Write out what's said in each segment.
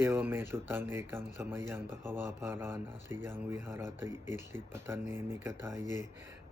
เอวเมสุตังเอกังสมยังปะควาภารานาสิยังวิหารติอิสิปตะเนมิกทาเย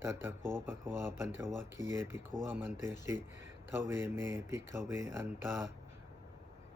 ตัตะโคปะควาปัญจวัคคีเยภิกขุอามันเตสิทเวเมภิกเวอันตา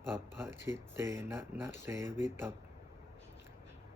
ปัพพชิตเตนะนะเสวิต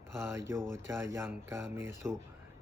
พาโยจายังกาเมสุ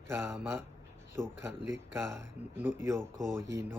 กามะสุขลิกา นุโยโคหิโน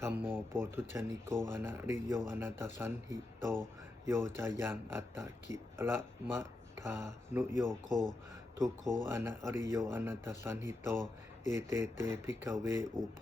คัมโมโปทุชนิโกอนะริโยอนันตสันหิโต โยจายังอัตตกิระมะทานุโยโค ทุโขอนะอริโยอนันตสันหิโต เอเตเตพิกเวอุโพ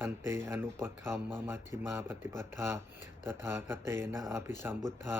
อันเตอนุปคัมมะมัชฌิมาปฏิปทา ตถาคเตนะอภิสัมบุทธา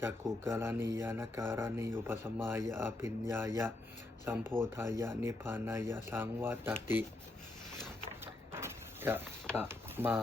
จักขุกรณียานการณีอุปสมายะอภิญญายะ สัมโพธายะนิพพานายะสังวัตติจะตะมา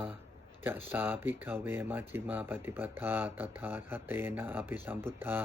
จะสาพิกเวมัจิมาปฏิปทาตถาคเตนะอภิสัมพุทธา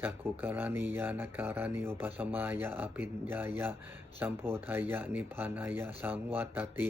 จักขุกรณียานการณีอุปสมายะอภิญญายะ สัมโพธายะนิพานายะสังวัตติ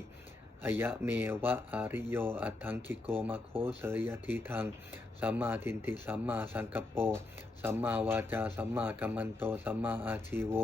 อายะเมวะอาริโย อัตถังคิโกมาโคเสยทิทัง สัมมาทินติสัมมาสังกปโป สัมมาวาจา สัมมากัมมันโต สัมมาอาชีโว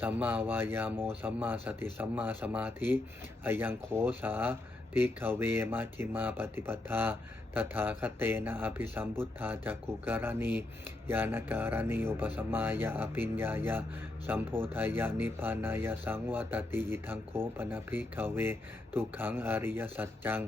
สัมมาวายาโม สัมมาสติ สัมมาสมาธิอายังโคสา ภิกขเวมัชฌิมาปฏิปทา ตถาคเตนะอภิสัมพุทธาจักขุการณียานการณีอุปสมายะอภิญญายะสัมโพธายะนิพพานายะสังวัตติอิทังโคปนภิกขเว ทุกขังอริยสัจจัง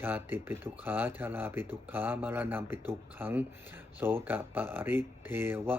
ชาติปิทุขาชาลาปิทุขามรณะปิทุขัง โสกะปะริเทวะ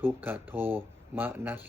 ทุกขโทมะนัส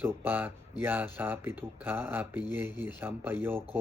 สุปาญาสาปิทุขาอาปิเยหิสัมปโยโค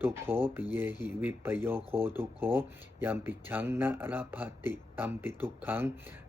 ทุโขปิเยหิวิปโยโคทุโขยัมปิชังนะระภติตัมปิทุกขัง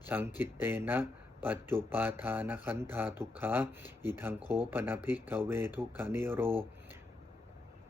สังคิตเตนะปัจจุปาทานขันธาทุกขาอิทังโคปนภิกเวทุกขานิโร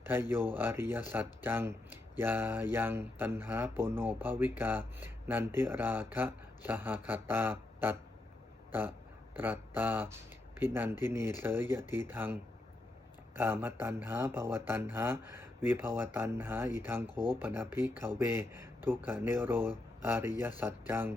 ทโยอริยสัจจัง ยายังตันหาโปโนภวิกา นันทิราคะสหคตาตัตตะตรัตตา พินันทินีเสยยะทีทางกามตันหาภวตันหา วิภวตันหาอิทังโคปนภิกขเว ทุกขเนโรอริยสัจจัง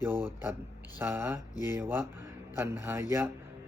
โยตัสสาเยวะ ตันหายะ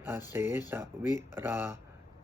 อาเสสวิรา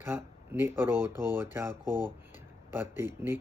คะนิโรโทจาโค ปฏินิ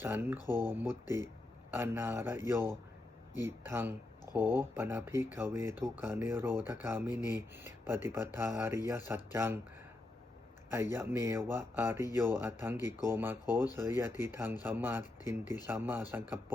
สันโคมุติอนารโย อิทังโขปนาภิกขเวทุกขานิโรธคามินี ปฏิปทาอริยสัจจัง อายะเมวะอาริโยอัตถังกิโกมาโคเสยยทิทังสัมมาทินติสัมมาสังกปโป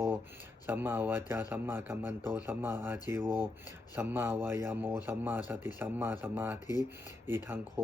สัมมาวาจาสัมมากัมมันโตสัมมาอาชีโวสัมมาวายาโมสัมมาสติสัมมาสมาธิ อิทังโค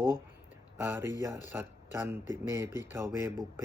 อาริยสัจจันติเมพิกเวบุเพ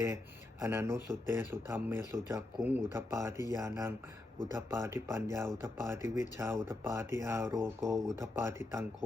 อนันุสุเตสุธรรมเมสุจักคุงอุทปาทิยานังอุทปาทิปัญญา อุทปาทิวิชา อุทปาทิอาโรโก อุทปาทิตังโค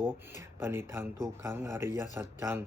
ปณิทังทุกขังอริยสัจจัง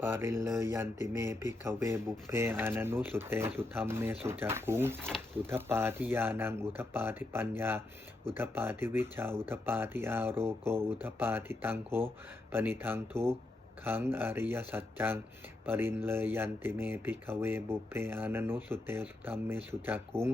ปารินเลยันติเมพิกเวบุเพอานันุสุเตสุธรรมเมสุจักคุง อุทปาทิยานังอุทปาทิปัญญา อุทปาทิวิชา อุทปาทิอาโรโก อุทปาทิตังโคปณิทังทุกขังอริยสัจจัง ปรินเลยยันติเมพิกเวบุเพอานันุสุเตสุธรรมเมสุจักคุง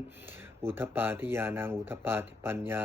อุทปาทิยานังอุทปาทิปัญญา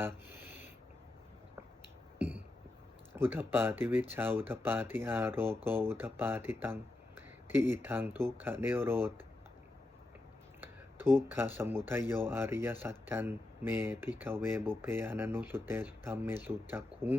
อุทปาทิวิชาอุทปาทิอาโรโกอุทปาทิตังที่อิทังทุกขนิโรธ ทุกขสมุทัยโยอริยสัจจันเมพิกเวบุเพอนันุสุเตสุธรรมเมสุจักขุง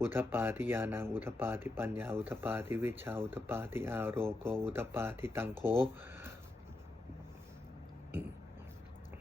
อุทปาทิยานังอุทปาทิปัญญาอุทปาทิวิชาอุทปาทิอาโรโกอุทปาทิตังโค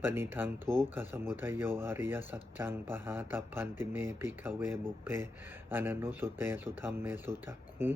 ปณิทังทุกขสมุทัยโยอริยสัจจังปหาตัพันติเมพิกเวบุเพอนันุสุเตสุธรรมเมสุจักขุ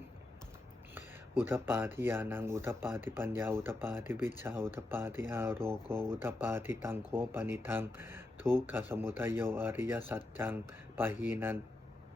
อุทปาทิยานังอุทปาทิปัญญาอุทปาทิวิชาอุทปาทิอาโรโกอุทปาทิตังโคปนิทัง ทุกขสมุทัยโยอริยสัจจังปะหีนัน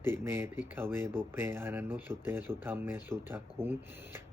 ติเมพิกเวบุเพอานันุสุเตสุธรรมเมสุจักขุง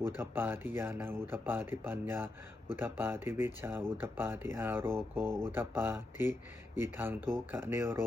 อุทปาทิยานังอุทปาทิปัญญา อุทปาทิวิชา อุทปาทิอาโรโก อุทปาทิอิทังทุกขเนโร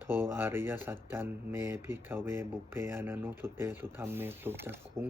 โทอริยสัจจันเมพิกเวบุเพอนันุสุเตสุธรรมเมสุจักขุง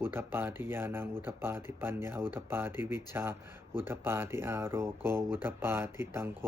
อุทปาทิยานังอุทปาทิปัญญา อุทปาทิวิชา อุทปาทิอาโรโก อุทปาทิตังโค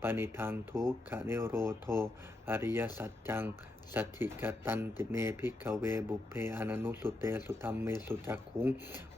ปณิทังทุกขนิโรโทอริยสัจจัง สัจจิกตันติเมพิกเวบุเพอนันุสุเตสุธรรมเมสุจักขุง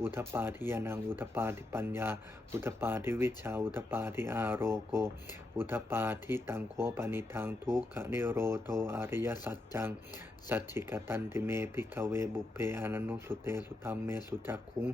อุทปาทิยานังอุทปาทิปัญญา อุทปาทิวิชา อุทปาทิอาโรโก อุทปาทิตังโคปนิทังทุกขนิโรโทอริยสัจจังสัจจิกตันติเมพิกเวบุเพอนันุสุเตสุธรรมเมสุจักขุง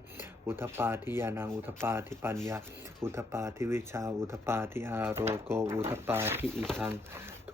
อุทปาทิยานังอุทปาทิปัญญา อุทปาทิวิชา อุทปาทิอาโรโก อุทปาทิอิทัง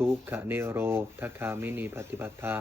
ทุกขเนโรทคามินีปฏิปทา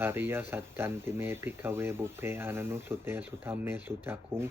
อริยสัจจันติเมพิกเวบุเพอานนุสุเตสุธรรมเมสุจักขุง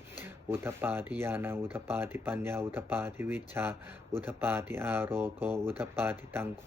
อุทปาทิยานังอุทปาทิปัญญาอุทปาทิวิชา อุทปาทิอาโรโก อุทปาทิตังโค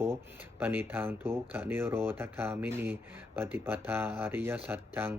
ปณิทางทุกขนิโรธคามินีปฏิปทาอริยสัจจัง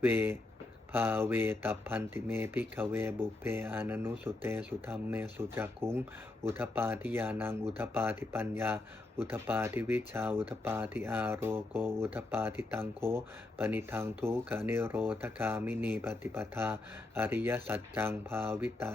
เวภาเวตัพพันติเมพิกเวบุเพอานนุสุเตสุธรรมเมสุจักขุง อุทปาทิยานังอุทปาทิปัญญา อุทปาทิวิชาอุทปาทิอาโรโก อุทปาทิตังโคปณิทังทุกขนิโรธคามินีปฏิปทา อริยสัจจังภาวิตา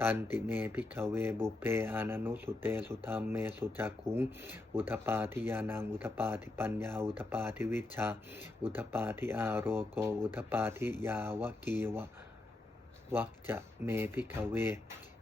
ตันติเมพิกเวบุเพอานันุสุเตสุธรรมเมสุจักขุง อุทปาทิยานัง อุทปาทิปัญญา อุทปาทิวิชา อุทปาทิอาโรโก อุทปาทิยาวกีวะวักจะเมพิกเว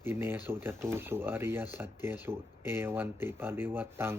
อิเมสุจตูสุอริยสัจเจสุเอวันติปริวัตตัง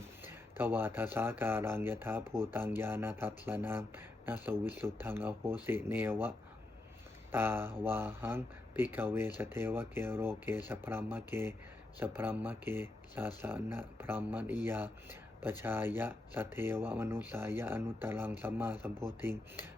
ทวาทสาการังยถาภูตังยานาทัสนามนาสวิสุทธังอโหสิเนวะ ตาวาหังพิกเวสเทวเกโรเกสพรมเก สพรมเกสาสนะพรหมนิยาปชายะสเทวมนุสายะอนุตตรังสัมมาสัมโพธิง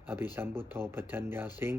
อภิสัมพุทโธปัจจัญญาสิง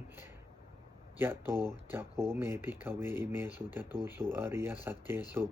ยะโตจะโคเมพิกเวอิเมสุจตูสุอริยสัจเจสุ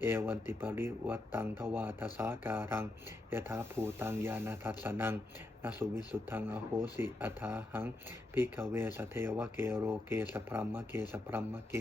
เอวันติปริวัตตังทวาทสาการังยถาภูตังยานาทัสนังนสุวิสุทธังอโหสิอัฐาหังพิกเวสเทวเกโรเกสพรหมเกสพรหมเก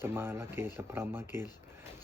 สมาลเกสพรหมเก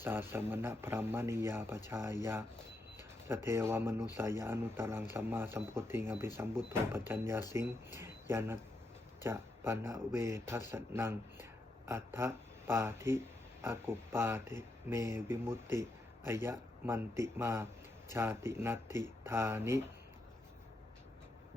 สาสมณพรมนิยาปชายาสเทวมนุสายาอนุตรังสัมมาสัมโพธิงอภิสัมพุทโธปัจจัญญาสิงยานัจจะ ปนเวทัสนัง อัฏฐปาธิอากุปาธิเมวิมุติอายะมันติมา ชาตินัตถิธานิ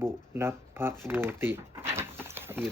บุนัพะโวติอิ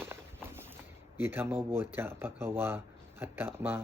อิธรรมโวจะปะคะวา อัตมา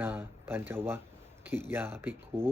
นาปัญจวัคคิยาภิกขุ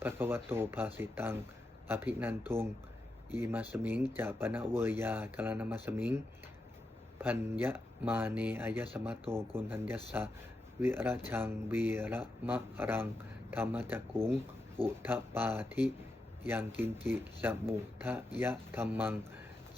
ภะควโตภาสิตัง อภินันทุงอีมาสมิงจะปนะเวยากาลามาสมิง พัญญมาเนอายสมะโตกุณทัญญสสะวิระชังวีระมะรัง ธรรมจักขุง อุทปาทิยังกินจิสมุทะยะธรรมัง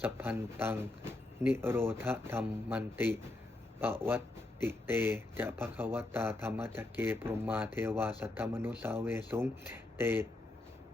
สพันตัง นิโรธธรรมมันติปวัตติเต จะภควตาธรรมจักเกปรมาเทวาสัทธมนุสาเวสุง เต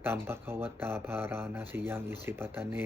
ตัมภควตาภารานาสิยังอิสิปตะเน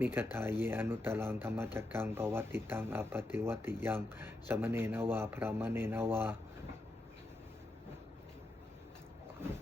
มิกถาเยอนุตตรังธรรมจักกังปวัติตังอปติวัติยัง สมณเณนวา พระมณเณนวา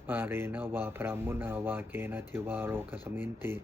มาเรนวา พระมุนาวา เกนทิวาโรกสมินติ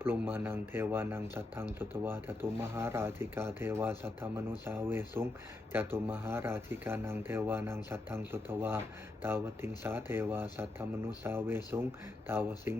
พรุมานังเทวานังสัทธังจตุวาจตุมหาราชิกาเทวาสัทธมนุสาเวสุงจตุมหาราชิกานังเทวานังสัทธังสุตวาตาวติงสาเทวาสัทธมนุสาเวสุงตาวสิง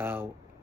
ตาว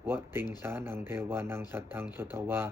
วติงสานังเทวานังสัทธังสุตวา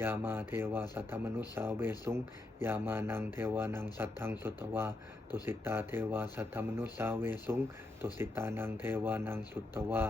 ยามาเทวาสัทธมนุสาเวสุงยามานังเทวานังสัทธังสุตวาตุสิตาเทวาสัทธมนุสาเวสุงตุสิตานังเทวานังสุตวา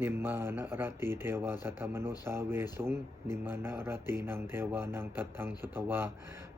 นิมมานรตีเทวาสัทธมนุสาเวสุงนิมมานรตีนังเทวานังตัตทังสุตวา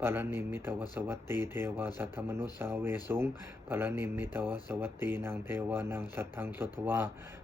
ปารณิมิตวสวัตตีเทวาสัทธมนุสาเวสุงปารณิมิตวสวัตตีนังเทวานังสัทธังสุตวา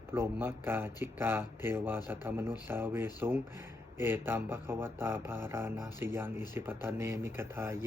พรหมกาจิกา เทวาสัทธมนุสาเวสุง เอตัมภควตาภารานาสิยังอิสิปตะเนมิกทาเย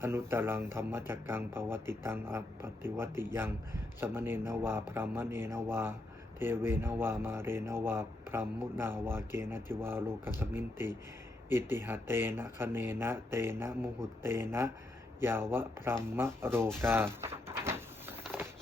อนุตตรังธรรมจักกังปวติตังอปฏิวัติยัง สมณเณนวาพรหมเณนวา เทเวนวามาเรนวา พรหมุนาวาเกณจิวาโลกสมินติ อิติหเตนะคะเนนะเตนะมุหุเตนะ ยาวะพรหมโรกา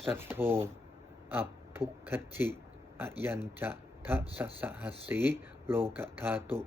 สัทโธอัป พุคคชิอยัญจะทะสสหัสสีโลกธาตุ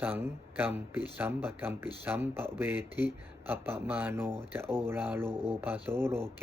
สังกัมปิสัมปกัมปิสัมปะเวทิอปมาโนจะโอราโลโอภาโสโลเก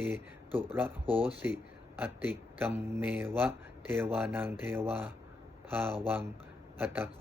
ตุระโหสิ อติกัมเมวะ เทวานังเทวา ภาวัง อัตโข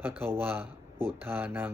ภควา อุทานัง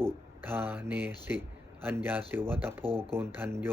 อุทาเนสิ อัญญาสิวัตโพโกนทันโย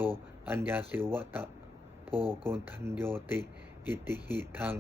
อัญญาสิวัต โพโกนทันโยติ อิติหิทัง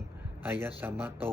อายสมะโต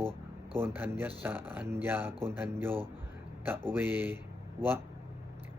โกนทัญยสสะอัญญาโกนทันโย ตะเววะ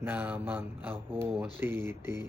นามังอโหสีติ